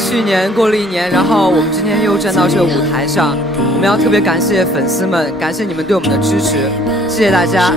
去年过了一年，然后我们今天又站到这个舞台上，我们要特别感谢粉丝们，感谢你们对我们的支持，谢谢大家。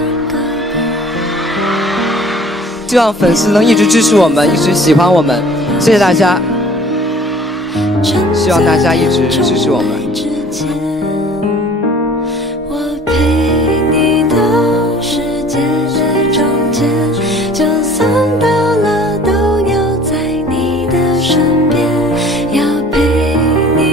希望粉丝能一直支持我们，一直喜欢我们，谢谢大家。希望大家一直支持我们。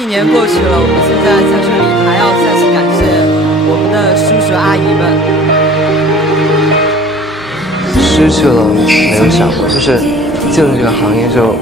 一年过去了，我们现在在这里还要再次感谢我们的叔叔阿姨们失去了没有想过，就是进入这个行业之后，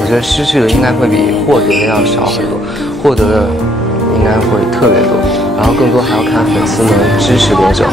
我觉得失去的应该会比获得的要少很多，获得的应该会特别多，然后更多还要看粉丝能支持多久，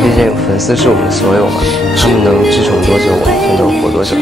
毕竟粉丝是我们所有嘛，他们能支持我们多久，我们就能活多久。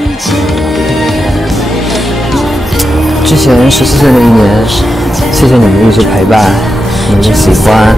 之前十四岁那一年，谢谢你们一直陪伴，你们的喜欢，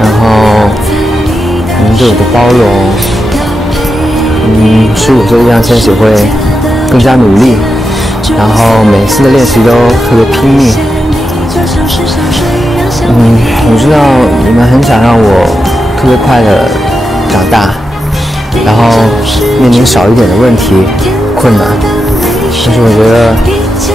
然后你们对我的包容。嗯，十五岁易烊千玺会更加努力，然后每次的练习都特别拼命。嗯，我知道你们很想让我特别快的长大，然后面临少一点的问题困难，但是我觉得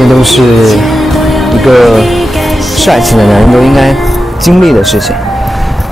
那都是一个帅气的男人都应该经历的事情。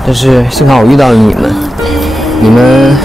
但是幸好我遇到了你们，你们。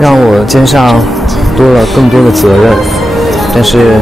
让我肩上多了更多的责任，但是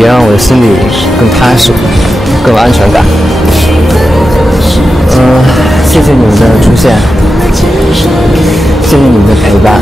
也让我的心里更踏实、更有安全感。嗯，谢谢你们的出现，谢谢你们的陪伴。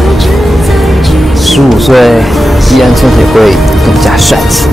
十五岁，易烊千玺会更加帅气。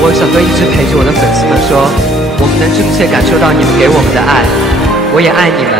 我想对一直陪着我的粉丝们说，我们能真切感受到你们给我们的爱，我也爱你们，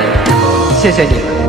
谢谢你们。